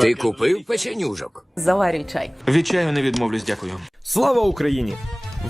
Ти купив печенюжок? Заварюй чай. Від чаю не відмовлюсь, дякую. Слава Україні!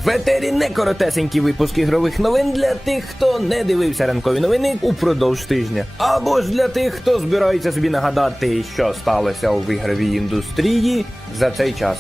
В етері не коротесенький випуск ігрових новин для тих, хто не дивився ранкові новини упродовж тижня. Або ж для тих, хто збирається собі нагадати, що сталося у ігровій індустрії за цей час.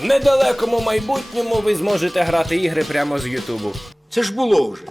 В недалекому майбутньому ви зможете грати ігри прямо з Ютубу. Це ж було вже.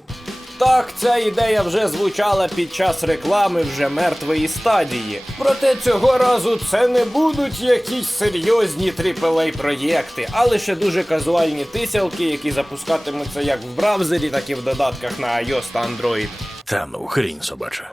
Так, ця ідея вже звучала під час реклами вже мертвої стадії. Проте цього разу це не будуть якісь серйозні AAA проєкти, а лише дуже казуальні тисялки, які запускатимуться як в браузері, так і в додатках на iOS та Android. Та ну, хрінь собача.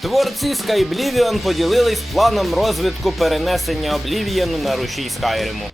Творці Skyblivion поділились планом розвитку перенесення Oblivion на рушій Скайриму.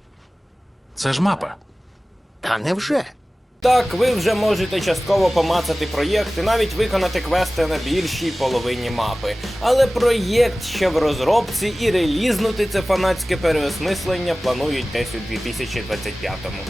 Це ж мапа. Та невже? Так, ви вже можете частково помацати проєкт і навіть виконати квести на більшій половині мапи. Але проєкт ще в розробці і релізнути це фанатське переосмислення планують десь у 2025-му.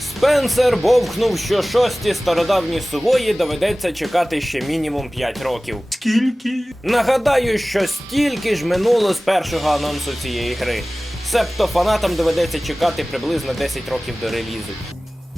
Спенсер бовхнув, що шості стародавні сувої доведеться чекати ще мінімум 5 років. Скільки? Нагадаю, що стільки ж минуло з першого анонсу цієї гри. Себто фанатам доведеться чекати приблизно 10 років до релізу.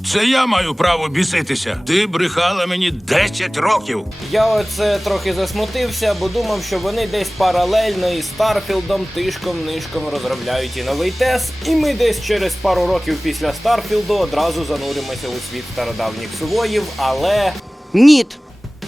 Це я маю право біситися. Ти брехала мені 10 років. Я оце трохи засмутився, бо думав, що вони десь паралельно із Старфілдом тишком-нишком розробляють і новий тес, і ми десь через пару років після Старфілду одразу зануримося у світ стародавніх сувоїв, але. Ніт.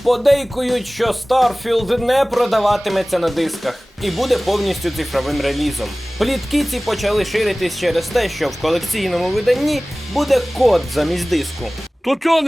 Подейкують, що Starfield не продаватиметься на дисках і буде повністю цифровим релізом. Плітки ці почали ширитись через те, що в колекційному виданні буде код замість диску. То чого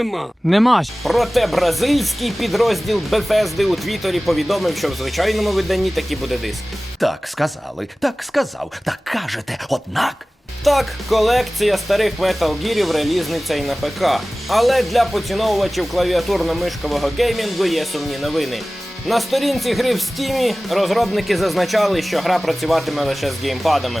Нема ж. Проте бразильський підрозділ Bethesda у Твіттері повідомив, що в звичайному виданні таки буде диск. Так сказали, так сказав, так кажете, однак. Так, колекція старих Metal Gear'ів релізниця і на ПК. Але для поціновувачів клавіатурно-мишкового геймінгу є сумні новини. На сторінці гри в Стімі розробники зазначали, що гра працюватиме лише з геймпадами.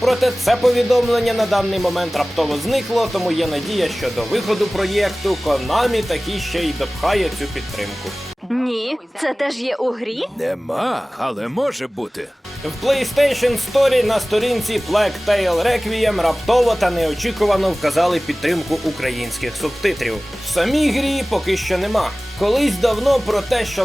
Проте це повідомлення на даний момент раптово зникло, тому є надія, що до виходу проєкту Konami таки ще й допхає цю підтримку. Ні, це теж є у грі. Нема, але може бути. В PlayStation Store на сторінці Plague Tale Requiem раптово та неочікувано вказали підтримку українських субтитрів. В самій грі поки що нема. Колись давно про те, що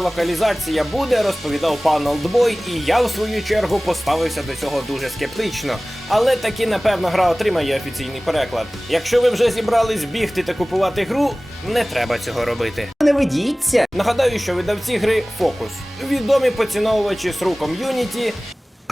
локалізація буде, розповідав пан Олдбой, і я в свою чергу поставився до цього дуже скептично. Але таки, напевно, гра отримає офіційний переклад. Якщо ви вже зібрались бігти та купувати гру, не треба цього робити. Не ведіться. Нагадаю, що видавці гри Focus. Відомі поціновувачі SRU Community,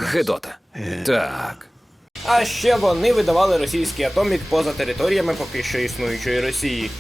Гедота. Так. А ще вони видавали російський атомік поза територіями поки що існуючої Росії.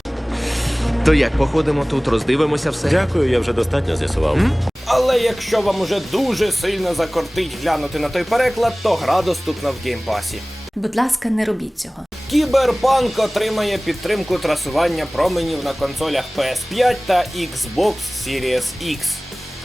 То як походимо тут, роздивимося все? Дякую, я вже достатньо з'ясував. Але якщо вам уже дуже сильно закортить глянути на той переклад, то гра доступна в геймпасі. Будь ласка, не робіть цього. Кіберпанк отримає підтримку трасування променів на консолях PS5 та Xbox Series X.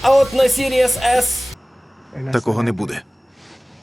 А от на Series S Такого не буде.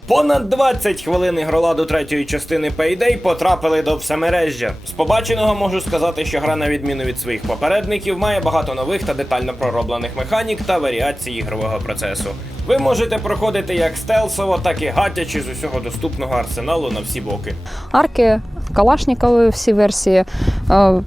Понад 20 хвилин ігроладу третьої частини Payday потрапили до всемережжя. З побаченого можу сказати, що гра, на відміну від своїх попередників, має багато нових та детально пророблених механік та варіацій ігрового процесу. Ви можете проходити як стелсово, так і гатячи з усього доступного арсеналу на всі боки. арки, Калашникові всі версії. Е,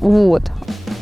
вот.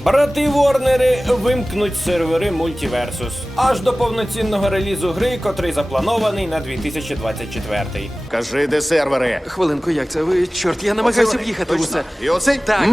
Брати Ворнери вимкнуть сервери Multiversus аж до повноцінного релізу гри, котрий запланований на 2024. Кажи, де сервери. Хвилинку, як це ви? Чорт, я намагаюся об'їхати в усе. І оцей? Так.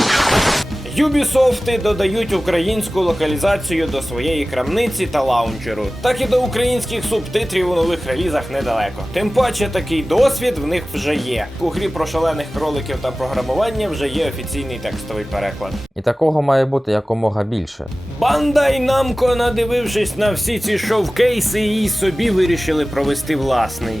Юбісофти додають українську локалізацію до своєї крамниці та лаунчеру, так і до українських субтитрів у нових релізах недалеко. Тим паче такий досвід в них вже є. У грі про шалених кроликів та програмування вже є офіційний текстовий переклад. І такого має бути якомога більше. Бандай Намко, надивившись на всі ці шоу-кейси, і собі вирішили провести власний.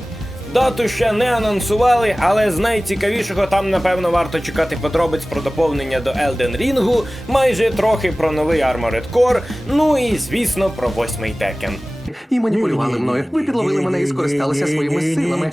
Дату ще не анонсували, але з найцікавішого там напевно варто чекати подробиць про доповнення до Elden Ring, майже трохи про новий Armored Core, ну і звісно про восьмий Tekken. І маніпулювали мною. Ви підловили мене і скористалися своїми силами.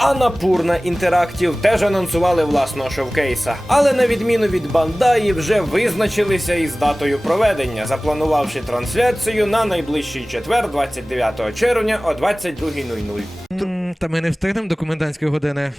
Annapurna Interactive теж анонсували власного шовкейса, але на відміну від Bandai вже визначилися із датою проведення, запланувавши трансляцію на найближчий четвер, 29 червня о 22.00. Та ми не встигнемо до комендантської години.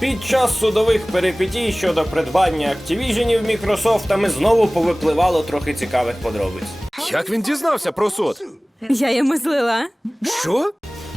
Під час судових перипетій щодо придбання Activision Мікрософтами знову повипливало трохи цікавих подробиць. Як він дізнався про суд? Я йому злила. Що?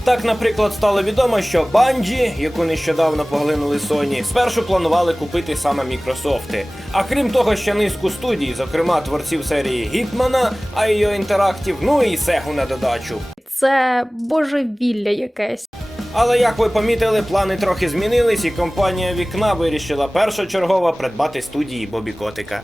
Так, наприклад, стало відомо, що Bungie, яку нещодавно поглинули Sony, спершу планували купити саме Мікрософти. А крім того, ще низку студій, зокрема творців серії Гітмана, IO Interactive, ну і Сегу на додачу. Це божевілля якесь. Але як ви помітили, плани трохи змінились, і компанія вікна вирішила першочергово придбати студії Бобі Котика.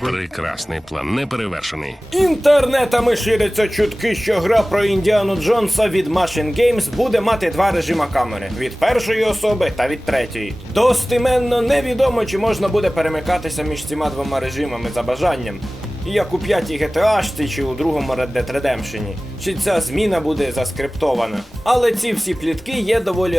Прекрасний план, неперевершений. Інтернетами ширяться чутки, що гра про Індіану Джонса від Machine Games буде мати два режима камери від першої особи та від третьої. Достеменно невідомо, чи можна буде перемикатися між цими двома режимами за бажанням. Як у п'ятій GTA чи у другому Red Dead Redemption. Чи ця зміна буде заскриптована. Але ці всі плітки є доволі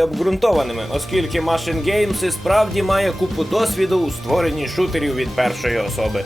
обґрунтованими, оскільки Machine Games і справді має купу досвіду у створенні шутерів від першої особи.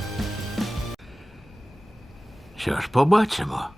Що ж, побачимо.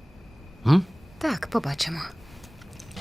Так, побачимо.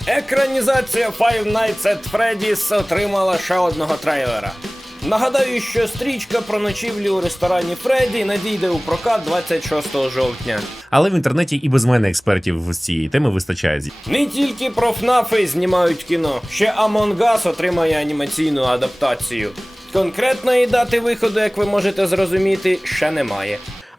Екранізація Five Nights at Freddy's отримала ще одного трейлера. Нагадаю, що стрічка про ночівлі у ресторані Фредді надійде у прокат 26 жовтня. Але в інтернеті і без мене експертів з цієї теми вистачає. Не тільки про ФНАФи знімають кіно, ще Among Us отримає анімаційну адаптацію. Конкретної дати виходу, як ви можете зрозуміти, ще немає.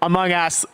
Among Us.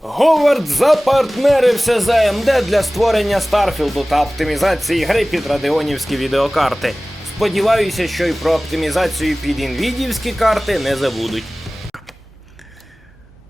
Говард запартнерився з AMD для створення Старфілду та оптимізації гри під радіонівські відеокарти. Сподіваюся, що й про оптимізацію під інвідівські карти не забудуть.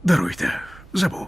Даруйте, забув.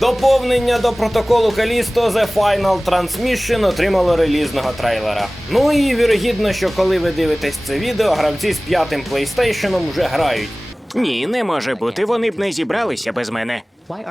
Доповнення до протоколу Калісто The Final Transmission отримало релізного трейлера. Ну і вірогідно, що коли ви дивитесь це відео, гравці з п'ятим PlayStation вже грають. Ні, не може бути. Вони б не зібралися без мене.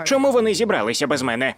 Чому вони зібралися без мене?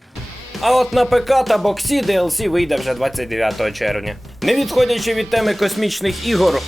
А от на ПК та боксі DLC вийде вже 29 червня. Не відходячи від теми космічних ігор,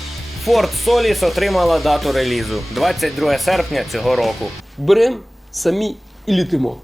Ford Solis отримала дату релізу 22 серпня цього року. Берем самі і літимо.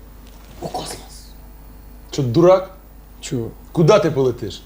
У космос. Що, дурак? Чого? Куди ти полетиш?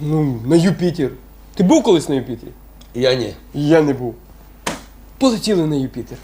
Ну, на Юпітер. Ти був колись на Юпітері? Я ні. Я не був. Полетіли на Юпітер.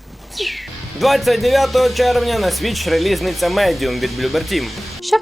29 червня на Switch релізниця Medium від Bloober Team. Що?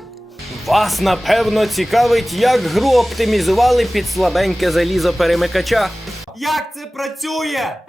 Вас напевно цікавить, як гру оптимізували під слабеньке залізо перемикача. Як це працює?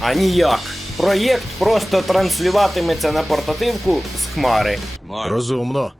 А ніяк. Проєкт просто транслюватиметься на портативку з хмари. Розумно.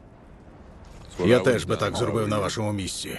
Я теж би так зробив на вашому місці.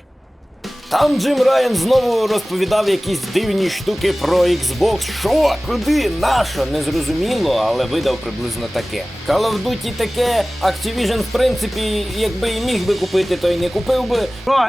Там Джим Райан знову розповідав якісь дивні штуки про Xbox. Що? Куди? Нащо? Незрозуміло, але видав приблизно таке. Call of Duty таке, Activision, в принципі, якби і міг би купити, то й не купив би.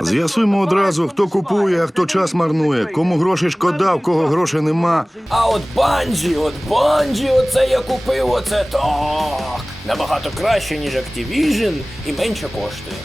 З'ясуємо одразу, хто купує, а хто час марнує, кому грошей шкода, в кого грошей нема. А от Bungie, от Bungie, оце я купив, оце так. Набагато краще, ніж Activision і менше коштує.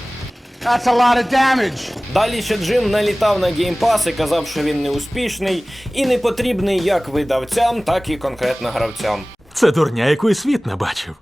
That's a lot of damage. Далі ще Джим налітав на Game Pass і казав, що він неуспішний і не потрібний як видавцям, так і конкретно гравцям. Це дурня, якої світ не бачив.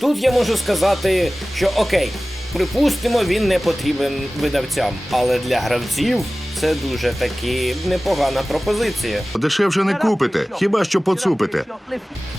Тут я можу сказати, що окей, припустимо, він не потрібен видавцям, але для гравців це дуже таки непогана пропозиція. Дешевше не купите, хіба що поцупите.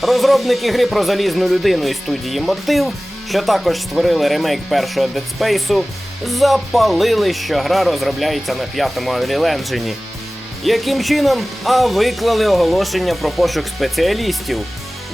Розробники гри про залізну людину із студії Мотив, що також створили ремейк першого Dead Space, запалили, що гра розробляється на п'ятому Unreal Engine. Яким чином? А виклали оголошення про пошук спеціалістів.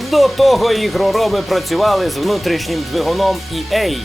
До того ігророби працювали з внутрішнім двигуном EA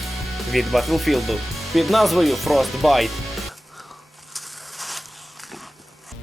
від Battlefield під назвою Frostbite.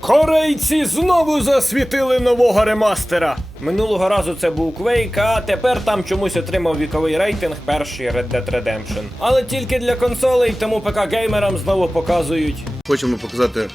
Корейці знову засвітили нового ремастера. Минулого разу це був Quake, а тепер там чомусь отримав віковий рейтинг перший Red Dead Redemption. Але тільки для консолей, тому ПК геймерам знову показують. Хочемо показати.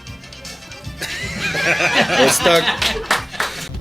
Ось так.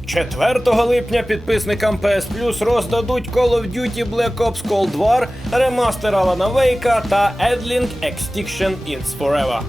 4 липня підписникам PS Plus роздадуть Call of Duty Black Ops Cold War, ремастер Алана Вейка та Edling Extinction It's Forever.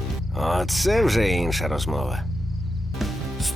Оце вже інша розмова.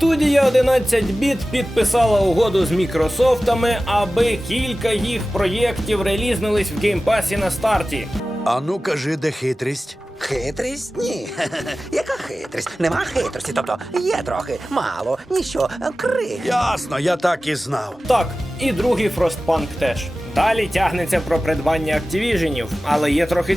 Студія 11 біт підписала угоду з Мікрософтами, аби кілька їх проєктів релізнулись в геймпасі на старті. А ну кажи, де хитрість? Хитрість? Ні. Яка хитрість? Нема хитрості, тобто є трохи, мало, ніщо, крик. Ясно, я так і знав. Так, і другий Frostpunk теж. Далі тягнеться про придбання Activisionів, але є трохи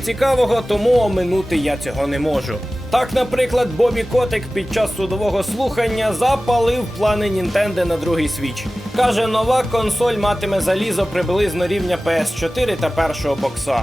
цікавого, тому оминути я цього не можу. Так, наприклад, Бобі Котик під час судового слухання запалив плани Нінтенди на другий свіч. Каже, нова консоль матиме залізо приблизно рівня PS4 та першого бокса.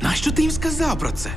Нащо ти їм сказав про це?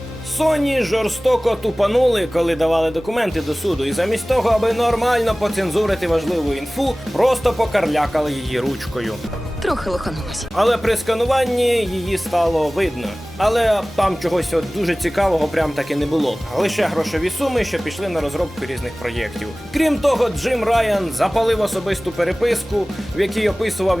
Sony жорстоко тупанули, коли давали документи до суду, і замість того, аби нормально поцензурити важливу інфу, просто покарлякали її ручкою. Трохи лоханулась. Але при скануванні її стало видно. Але там чогось от дуже цікавого прям таки не було. Лише грошові суми, що пішли на розробку різних проєктів. Крім того, Джим Райан запалив особисту переписку, в якій описував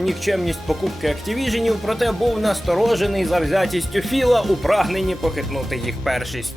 нікчемність покупки Activisionів, проте був насторожений завзятістю Філа у прагненні похитнути їх першість.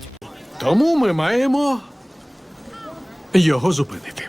Тому ми маємо його зупинити.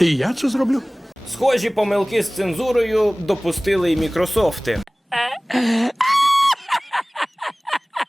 І я це зроблю. Схожі помилки з цензурою допустили і Мікрософти.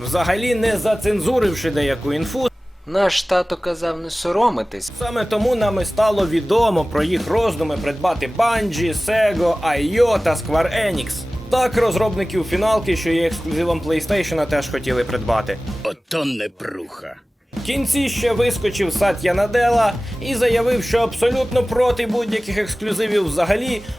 Взагалі не зацензуривши деяку інфу, Наш тато казав не соромитись. Саме тому нам і стало відомо про їх роздуми придбати Bungie, Sego, IO та Square Enix. Так, розробників фіналки, що є ексклюзивом PlayStation, теж хотіли придбати. Ото непруха. В кінці ще вискочив Сатя Наделла і заявив, що абсолютно проти будь-яких ексклюзивів взагалі,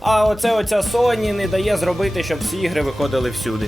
а оце оця Sony не дає зробити, щоб всі ігри виходили всюди.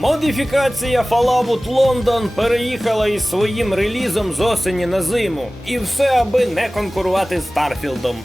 Модифікація Fallout London переїхала із своїм релізом з осені на зиму. І все, аби не конкурувати з Старфілдом.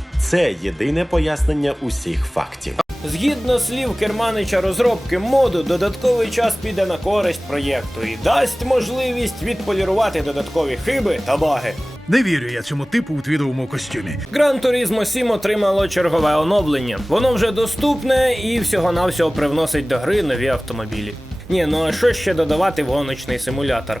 Це єдине пояснення усіх фактів. Згідно слів керманича розробки моду, додатковий час піде на користь проєкту і дасть можливість відполірувати додаткові хиби та баги. Не вірю я цьому типу у твідовому костюмі. Gran Turismo 7 отримало чергове оновлення. Воно вже доступне і всього-навсього привносить до гри нові автомобілі. Ні, ну а що ще додавати в гоночний симулятор?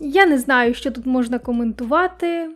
Я не знаю, що тут можна коментувати.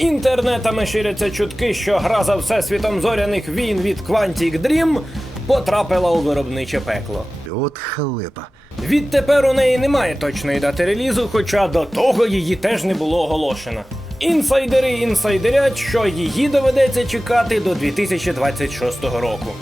Інтернетами ширяться чутки, що гра за всесвітом зоряних війн від Quantic Dream потрапила у виробниче пекло. От халепа. Відтепер у неї немає точної дати релізу, хоча до того її теж не було оголошено. Інсайдери інсайдерять, що її доведеться чекати до 2026 року.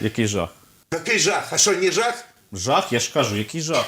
Який жах? Який жах? А що, не жах? Жах, я ж кажу, який жах.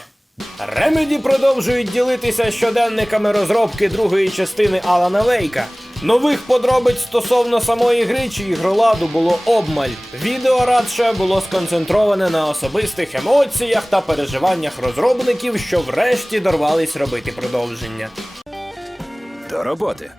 Ремеді продовжують ділитися щоденниками розробки другої частини Алана Вейка. Нових подробиць стосовно самої гри чи ігроладу було обмаль. Відео радше було сконцентроване на особистих емоціях та переживаннях розробників, що врешті дорвались робити продовження. До роботи.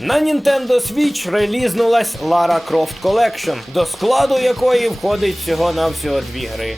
На Nintendo Switch релізнулась Lara Croft Collection, до складу якої входить всього-навсього дві гри.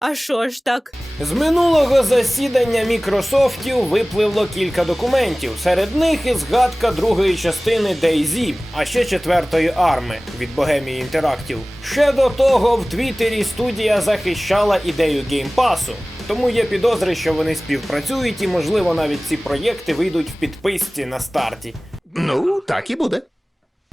А що ж так? З минулого засідання Мікрософтів випливло кілька документів. Серед них і згадка другої частини DayZ, а ще четвертої арми від Bohemia Interactive. Ще до того в Твіттері студія захищала ідею геймпасу. Тому є підозри, що вони співпрацюють, і можливо навіть ці проєкти вийдуть в підписці на старті. Ну, так і буде.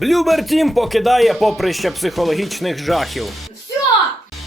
Bloober Team покидає поприще психологічних жахів.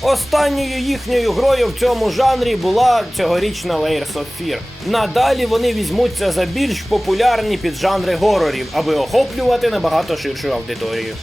Останньою їхньою грою в цьому жанрі була цьогорічна Layers of Fear. Надалі вони візьмуться за більш популярні піджанри горорів, аби охоплювати набагато ширшу аудиторію.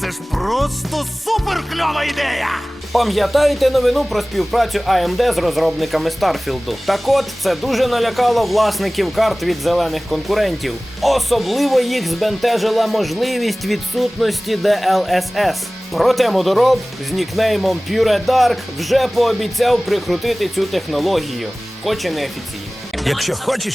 Це ж просто супер кльова ідея! Пам'ятаєте новину про співпрацю AMD з розробниками Старфілду? Так от це дуже налякало власників карт від зелених конкурентів. Особливо їх збентежила можливість відсутності DLSS. Проте модороб з нікнеймом Pure Dark вже пообіцяв прикрутити цю технологію, хоч і неофіційно. Якщо хочеш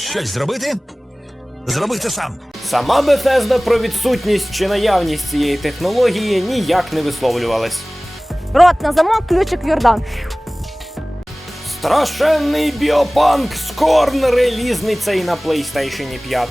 щось зробити, зроби це сам. Сама Bethesda про відсутність чи наявність цієї технології ніяк не висловлювалась. Рот на замок, ключик в Йордан. Страшенний біопанк Скорн релізниця і на PlayStation 5.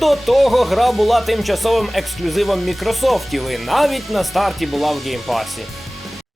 До того гра була тимчасовим ексклюзивом Мікрософтів і навіть на старті була в геймпасі.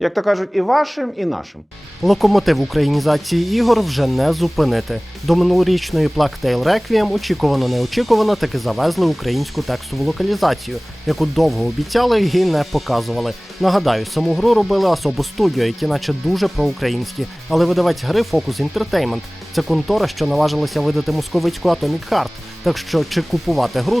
Як то кажуть, і вашим, і нашим. Локомотив українізації ігор вже не зупинити. До минулорічної Plague Tale Requiem очікувано неочікувано таки завезли українську текстову локалізацію, яку довго обіцяли і не показували. Нагадаю, саму гру робили особу студіо, які наче дуже проукраїнські, але видавець гри Focus Entertainment. Це контора, що наважилася видати московицьку Atomic Heart. Так що чи купувати гру,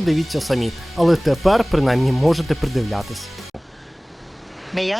дивіться самі. Але тепер принаймні можете придивлятись.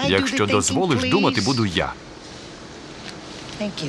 Якщо дозволиш, думати буду я.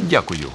Дякую.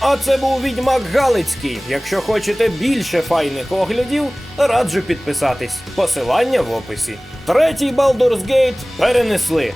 А це був відьмак Галицький. Якщо хочете більше файних оглядів, раджу підписатись. Посилання в описі. Третій Baldur's Gate перенесли,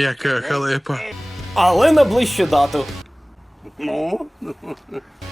Яка халепа. але на ближчу дату.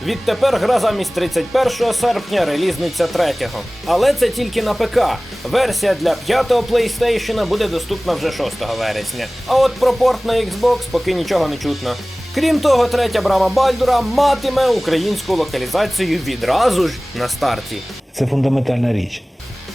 Відтепер гра замість 31 серпня релізниться 3-го. Але це тільки на ПК. Версія для 5-го PlayStation буде доступна вже 6 вересня. А от про порт на Xbox поки нічого не чутно. Крім того, третя брама Бальдура матиме українську локалізацію відразу ж на старті. Це фундаментальна річ.